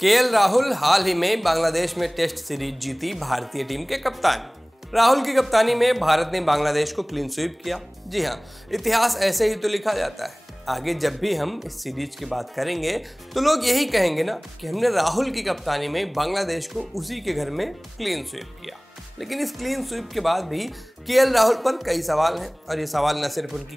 के राहुल हाल ही में बांग्लादेश में टेस्ट सीरीज़ जीती भारतीय टीम के कप्तान। राहुल की कप्तानी में भारत ने बांग्लादेश को क्लीन स्वीप किया। जी हाँ इतिहास ऐसे ही तो लिखा जाता है। आगे जब भी हम इस सीरीज़ की बात करेंगे तो लोग यही कहेंगे ना कि हमने राहुल की कप्तानी में बांग्लादेश को उसी के घर में क्लीन स्वीप किया। लेकिन इस क्लीन स्वीप के बाद भी के राहुल पर कई सवाल हैं, और ये सवाल न सिर्फ़ उनकी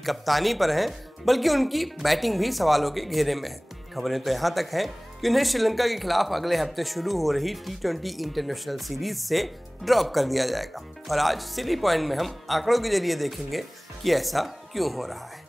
कप्तानी पर हैं, बल्कि उनकी बैटिंग भी सवालों के घेरे में है। खबरें तो यहाँ तक हैं। कि उन्हें श्रीलंका के खिलाफ अगले हफ़्ते शुरू हो रही टी इंटरनेशनल सीरीज़ से ड्रॉप कर दिया जाएगा। और आज सिली पॉइंट में हम आंकड़ों के ज़रिए देखेंगे कि ऐसा क्यों हो रहा है।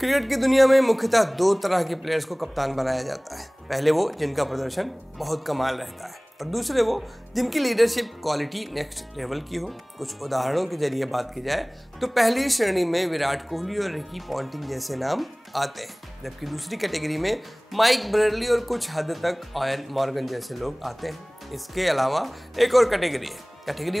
क्रिकेट की दुनिया में मुख्यतः दो तरह के प्लेयर्स को कप्तान बनाया जाता है। पहले वो जिनका प्रदर्शन बहुत कमाल रहता है, और दूसरे वो जिनकी लीडरशिप क्वालिटी नेक्स्ट लेवल की हो। कुछ उदाहरणों के ज़रिए बात की जाए तो पहली श्रेणी में विराट कोहली और रिकी पॉन्टिंग जैसे नाम आते हैं। जबकि दूसरी कैटेगरी में माइक ब्रेडली और कुछ हद तक ऑयन मॉर्गन जैसे लोग आते हैं। इसके अलावा एक और कैटेगरी है, कैटेगरी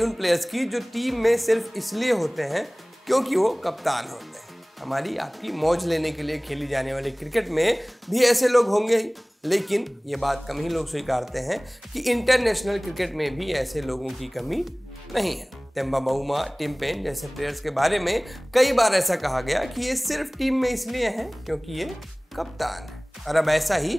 उन प्लेयर्स की जो टीम में सिर्फ़ इसलिए होते हैं क्योंकि वो कप्तान होते हैं। हमारी आपकी मौज लेने के लिए खेली जाने वाली क्रिकेट में भी ऐसे लोग होंगे ही, लेकिन ये बात कम ही लोग स्वीकारते हैं कि इंटरनेशनल क्रिकेट में भी ऐसे लोगों की कमी नहीं है तेम्बा बहुमा टिम पेन जैसे प्लेयर्स के बारे में कई बार ऐसा कहा गया कि ये सिर्फ़ टीम में इसलिए हैं क्योंकि ये कप्तान है। और अब ऐसा ही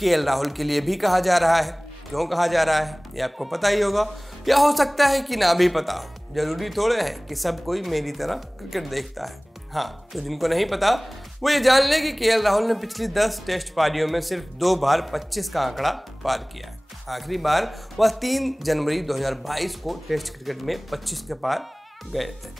के राहुल के लिए भी कहा जा रहा है। क्यों कहा जा रहा है? ये आपको पता ही होगा। क्या हो सकता है कि ना भी पता हो। ज़रूरी थोड़े है कि सब कोई मेरी तरह क्रिकेट देखता है। हाँ तो जिनको नहीं पता, वो ये जान लें कि के राहुल ने पिछली 10 टेस्ट पारियों में सिर्फ़ दो बार 25 का आंकड़ा पार किया है। आखिरी बार वह 3 जनवरी 2022 को टेस्ट क्रिकेट में 25 के पार गए थे।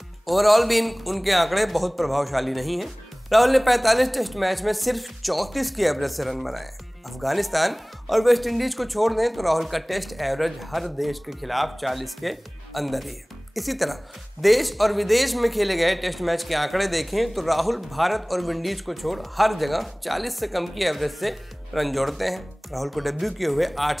ओवरऑल भी इन, उनके आंकड़े बहुत प्रभावशाली नहीं हैं। राहुल ने 45 टेस्ट मैच में सिर्फ़ 34 की एवरेज से रन बनाए। अफ़गानिस्तान और वेस्ट इंडीज को छोड़ दें तो राहुल का टेस्ट एवरेज हर देश के खिलाफ 40 के अंदर ही है। इसी तरह देश और विदेश में खेले गए टेस्ट मैच के आंकड़े देखें तो राहुल, भारत और विंडीज को छोड़ हर जगह 40 से कम की एवरेज से रन जोड़ते हैं। राहुल को डेब्यू किए हुए आठ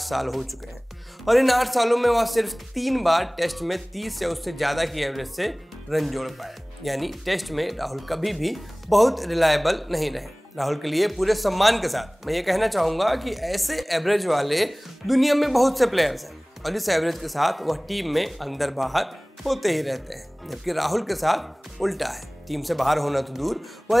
साल हो चुके हैं। और इन आठ सालों में वह सिर्फ़ तीन बार टेस्ट में तीस या उससे ज़्यादा की एवरेज से रन जोड़ पाए। यानी टेस्ट में राहुल कभी भी बहुत रिलायबल नहीं रहे। राहुल के लिए पूरे सम्मान के साथ मैं ये कहना चाहूँगा कि ऐसे एवरेज वाले दुनिया में बहुत से प्लेयर्स हैं और इस एवरेज के साथ वह टीम में अंदर बाहर होते ही रहते हैं, जबकि राहुल के साथ उल्टा है। टीम से बाहर होना तो दूर, वह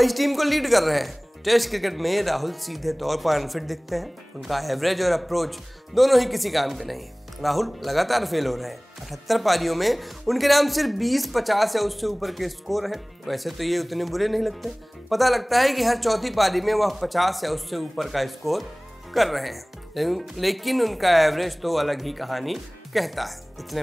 इस टीम को लीड कर रहे हैं। टेस्ट क्रिकेट में राहुल सीधे तौर पर अनफिट दिखते हैं। उनका एवरेज और अप्रोच दोनों ही किसी काम के नहीं है। राहुल लगातार फेल हो रहे हैं। अठहत्तर पारियों में उनके नाम सिर्फ़ बीस, पचास या उससे ऊपर के स्कोर है। वैसे तो ये उतने बुरे नहीं लगते। पता लगता है कि हर चौथी पारी में वह 50 या उससे ऊपर का स्कोर कर रहे हैं। लेकिन उनका एवरेज तो अलग ही कहानी कहता है। इतने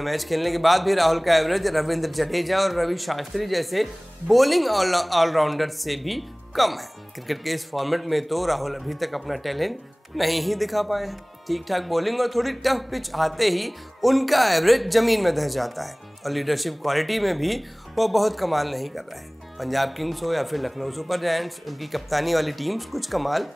मैच खेलने के बाद भी राहुल का एवरेज रविंद्र जडेजा और रवि शास्त्री जैसे बॉलिंग ऑलराउंडर से भी कम है। क्रिकेट के इस फॉर्मेट में तो राहुल अभी तक अपना टैलेंट नहीं ही दिखा पाए हैं। ठीक ठाक बॉलिंग और थोड़ी टफ पिच आते ही उनका एवरेज ज़मीन में धस जाता है और लीडरशिप क्वालिटी में भी वो बहुत कमाल नहीं कर रहा है। पंजाब किंग्स हो या फिर लखनऊ सुपर जायंट्स उनकी कप्तानी वाली टीम्स कुछ कमाल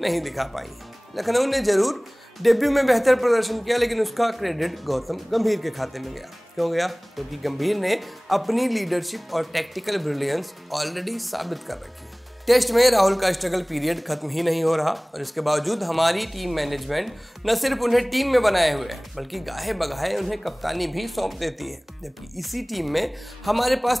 नहीं दिखा पाई हैं। लखनऊ ने ज़रूर डेब्यू में बेहतर प्रदर्शन किया, लेकिन उसका क्रेडिट गौतम गंभीर के खाते में गया। क्यों गया? क्योंकि गंभीर ने अपनी लीडरशिप और टेक्टिकल ब्रिलियंस ऑलरेडी साबित कर रखी है। टेस्ट में राहुल का स्ट्रगल पीरियड खत्म ही नहीं हो रहा और इसके बावजूद हमारी टीम मैनेजमेंट न सिर्फ़ उन्हें टीम में बनाए हुए है, बल्कि गाहे बगाहे उन्हें कप्तानी भी सौंप देती है। जबकि इसी टीम में हमारे पास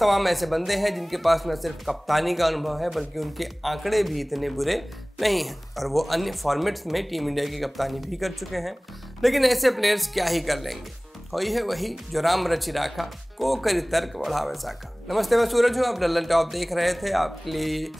तमाम ऐसे बंदे हैं जिनके पास न सिर्फ़ कप्तानी का अनुभव है, बल्कि उनके आंकड़े भी इतने बुरे नहीं हैं और वो अन्य फॉर्मेट्स में टीम इंडिया की कप्तानी भी कर चुके हैं। लेकिन ऐसे प्लेयर्स क्या ही कर लेंगे? हुई है वही जो राम रचि राखा, को करी तर्क बढ़ावे साखा। नमस्ते, मैं सूरज हूँ, आप लल्लन टॉप देख रहे थे। आपके लिए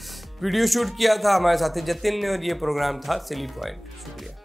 वीडियो शूट किया था हमारे साथी जतिन ने और ये प्रोग्राम था सिली पॉइंट। शुक्रिया।